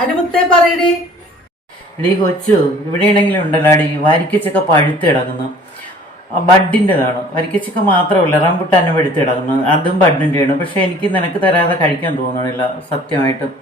അടിമുത്തേ പറയടി. എടീ കൊച്ചു ഇവിടെയാണെങ്കിലും ഉണ്ടല്ലോ അടി വരിക്കച്ചൊക്കെ പഴുത്ത് കിടക്കുന്നു. ബഡിന്റെതാണ്. വരിക്കച്ചൊക്കെ മാത്രമല്ല റംബുട്ടാനും പഴുത്ത് കിടക്കുന്നു. അതും ബഡിന്റെയാണ്. പക്ഷെ എനിക്ക് നിനക്ക് തരാതെ കഴിക്കാൻ തോന്നണില്ല സത്യമായിട്ടും.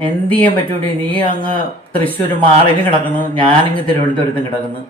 എന്ത് ചെയ്യാൻ പറ്റൂടി? നീ അങ്ങ് തൃശ്ശൂർ മാളിലും കിടക്കുന്നു ഞാനിങ്ങ് തിരുവനന്തപുരത്തും കിടക്കുന്നു.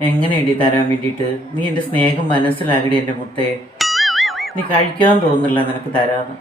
എങ്ങനെയടി തരാൻ വേണ്ടിയിട്ട്? നീ എന്റെ സ്നേഹം മനസ്സിലാകടി എന്റെ മുത്തേ. നീ കഴിക്കാൻ തോന്നുന്നില്ല നിനക്ക് തരാതെ.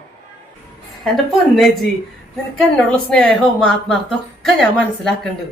എന്റെ പൊന്നേജി നിനക്ക് എന്നോടുള്ള സ്നേഹവും ആത്മാർത്ഥം ഒക്കെ ഞാൻ മനസ്സിലാക്കേണ്ടത്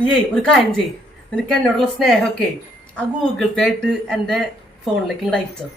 നീയേ ഒരു കാര്യം ചെയ്യ്. നിനക്ക് എന്നോടുള്ള സ്നേഹമൊക്കെ ആ ഗൂഗിൾ പേ ആയിട്ട് എന്റെ ഫോണിലേക്ക് ഇങ്ങോട്ട് അയച്ചോ.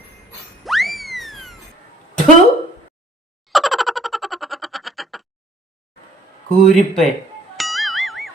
കൂരിപ്പേ.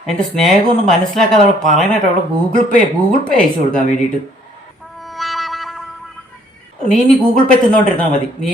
എന്റെ സ്നേഹമൊന്നും മനസ്സിലാക്കാതെ അവിടെ പറയാനായിട്ട് അവിടെ ഗൂഗിൾ പേ ഗൂഗിൾ പേ അയച്ചു കൊടുക്കാൻ വേണ്ടിയിട്ട്. നീ ഇനി ഗൂഗിൾ പേ തിന്നോണ്ടിരുന്നാൽ മതി. നീ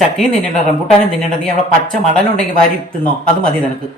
ചക്കയും തിന്നണ്ട റംബൂട്ടാനും തിന്നണ്ട നീ അവിടെ പച്ച മടലുണ്ടെങ്കിൽ വാരി തിന്നോ. അത് മതി നിനക്ക്.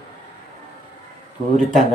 കൂരുത്താൻ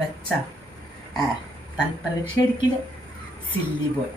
വെച്ച. ആ അടിക്കില്ല. സില്ലി ബോയ്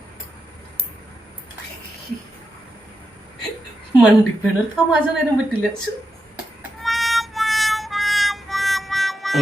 മണ്ടിപ്പേണ തമാശ തരാൻ പറ്റില്ല.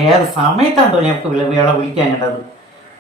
ഏത് സമയത്താണ് ഞങ്ങൾക്ക് വിള വിള വിളിക്കാൻ കേട്ടത്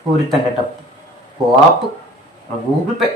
കൂരുത്തം കേട്ട. കോപ്പ് ഗൂഗിൾ പേ